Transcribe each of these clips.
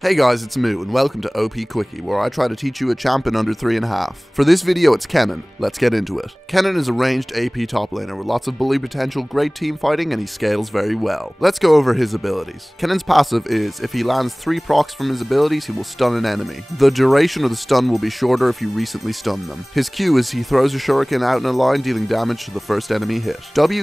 Hey guys, it's Moo, and welcome to OP Quickie, where I try to teach you a champ in under 3.5. For this video, it's Kennen. Let's get into it. Kennen is a ranged AP top laner with lots of bully potential, great team fighting, and he scales very well. Let's go over his abilities. Kennen's passive is, if he lands 3 procs from his abilities, he will stun an enemy. The duration of the stun will be shorter if you recently stun them. His Q is he throws a shuriken out in a line, dealing damage to the first enemy hit. W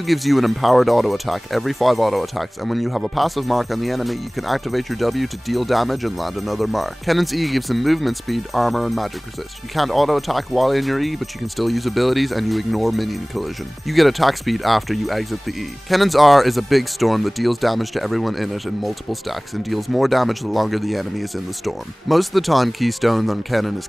gives you an empowered auto attack every 5 auto attacks, and when you have a passive mark on the enemy, you can activate your W to deal damage and land another mark. Kennen's E gives him movement speed, armor, and magic resist. You can't auto attack while in your E, but you can still use abilities and you ignore minion collision. You get attack speed after you exit the E. Kennen's R is a big storm that deals damage to everyone in it in multiple stacks and deals more damage the longer the enemy is in the storm. Most of the time, Keystone on Kennen is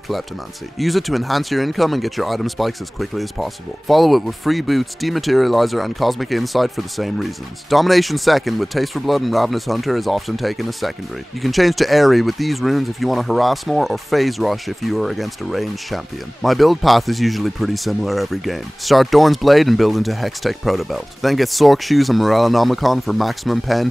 Kleptomancy. Use it to enhance your income and get your item spikes as quickly as possible. Follow it with free boots, dematerializer, and cosmic insight for the same reasons. Domination second with Taste for Blood and Ravenous Hunter is often taken as secondary. You can change to Aery with these runes if you want to harass more, or phase rush if you are against a ranged champion. My build path is usually pretty similar every game. Start Doran's Blade and build into Hextech Protobelt. Then get Sorc Shoes and Morellonomicon for maximum pen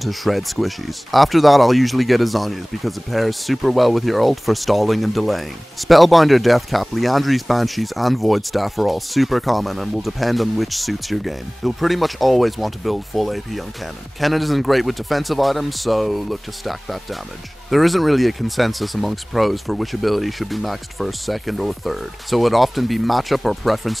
to shred squishies. After that I'll usually get Zhonya's because it pairs super well with your ult for stalling and delaying. Spellbinder, Deathcap, Liandry's Banshees and Void Staff are all super common and will depend on which suits your game. You'll pretty much always want to build full AP on Kennen. Kennen isn't great with defensive items, so look to stack that damage. There isn't really a consensus amongst pros for which ability should be maxed first, second, or third, so it would often be matchup or preference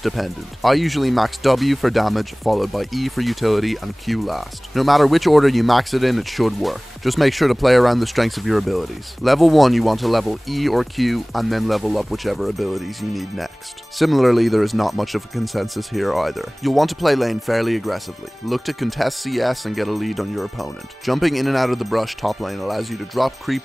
dependent. I usually max W for damage, followed by E for utility, and Q last. No matter which order you max it in, it should work. Just make sure to play around the strengths of your abilities. Level 1 you want to level E or Q and then level up whichever abilities you need next. Similarly, there is not much of a consensus here either. You'll want to play lane fairly aggressively. Look to contest CS and get a lead on your opponent. Jumping in and out of the brush top lane allows you to drop creep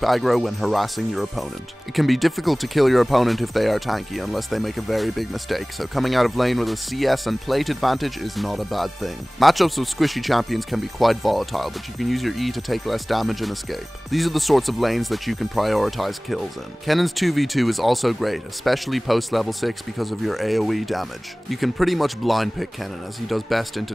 aggro when harassing your opponent. It can be difficult to kill your opponent if they are tanky unless they make a very big mistake, so coming out of lane with a CS and plate advantage is not a bad thing. Matchups with squishy champions can be quite volatile, but you can use your E to take less damage damage and escape. These are the sorts of lanes that you can prioritize kills in. Kennen's 2v2 is also great, especially post level 6 because of your AoE damage. You can pretty much blind pick Kennen as he does best into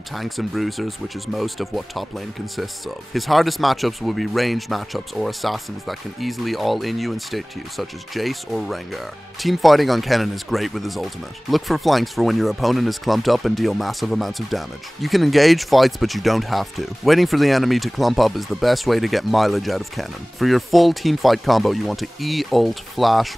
tanks and bruisers, which is most of what top lane consists of. His hardest matchups will be ranged matchups or assassins that can easily all in you and stick to you, such as Jace or Rengar. Team fighting on Kennen is great with his ultimate. Look for flanks for when your opponent is clumped up and deal massive amounts of damage. You can engage fights but you don't have to. Waiting for the enemy to clump up is the best way to get mileage out of Kennen. For your full team fight combo you want to E, ult, flash,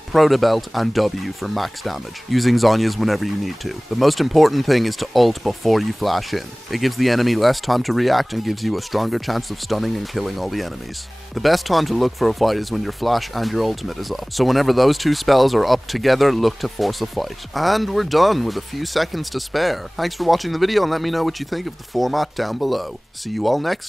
protobelt and W for max damage, using Zhonya's whenever you need to. The most important thing is to ult before you flash in. It gives the enemy less time to react and gives you a stronger chance of stunning and killing all the enemies. The best time to look for a fight is when your flash and your ultimate is up. So whenever those two spells are up together, look to force a fight. And we're done with a few seconds to spare. Thanks for watching the video and let me know what you think of the format down below. See you all next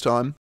time.